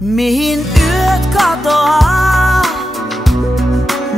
Mihin yöt katoaa,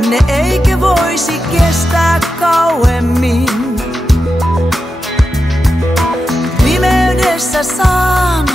ne eikä voisi kestää kauemmin. Pimeydessä saan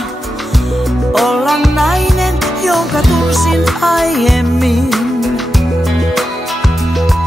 olla nainen, jonka tunsin aiemmin.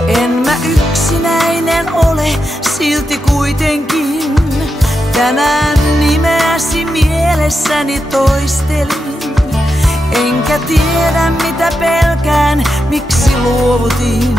En mä yksinäinen ole, silti kuitenkin tänään nimeäsi mielessäni toistelin. Enkä tiedä mitä pelkään, miksi luovutin.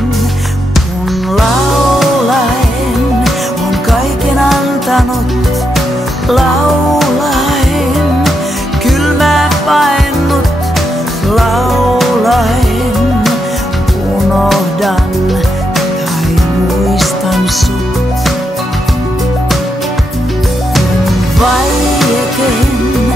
Kun laulaen on kaiken antanut, laulaen kylmää paennut, laulaen unohdan tai muistan sut. Kun vaieten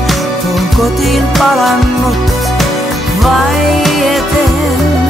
on kotiin palannut, vaieten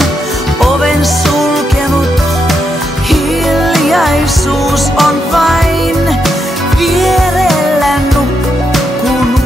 oven sulkenut. Hiljaisuus on vain vierellä nukkunut.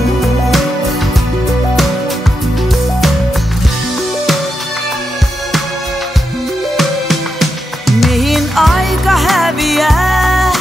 Mihin aika häviää?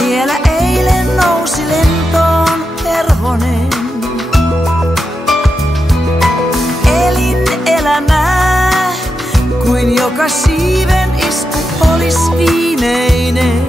Vielä eilen nousi lentoon perhonen. Joka siiven isku olis viimeinen.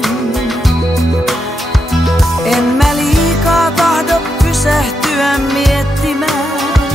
En mä liikaa tahdo pysähtyä miettimään,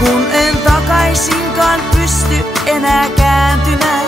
kun en takaisinkaan pysty enää kääntymään.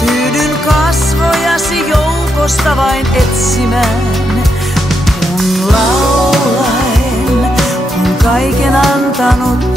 Tyydyn kasvojasi joukosta vain etsimään. Kun laulaen on kaiken antanut,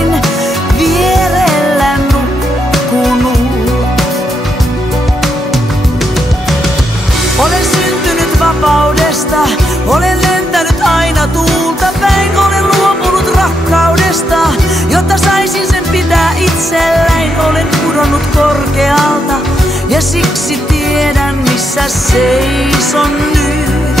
siksi tiedän missä seison nyt.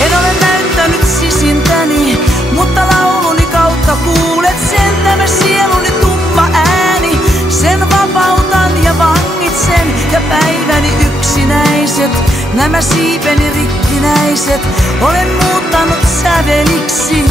En ole näyttänyt sisintäni, mutta lauluni kautta kuulet sen tämä sieluni tumma ääni. Sen vapautan ja vangitsen ja päiväni yksinäiset, nämä siipeni rikkinäiset, olen muuttanut säveliksi.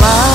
Laulaen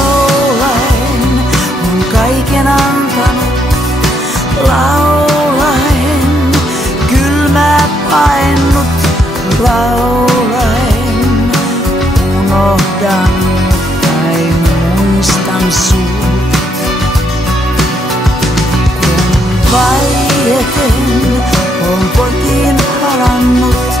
vaiheten on kotiin palannut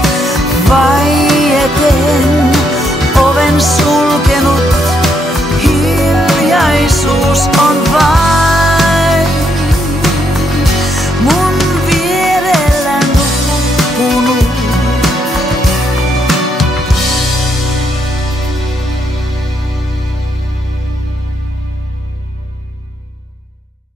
vaieten oven suun.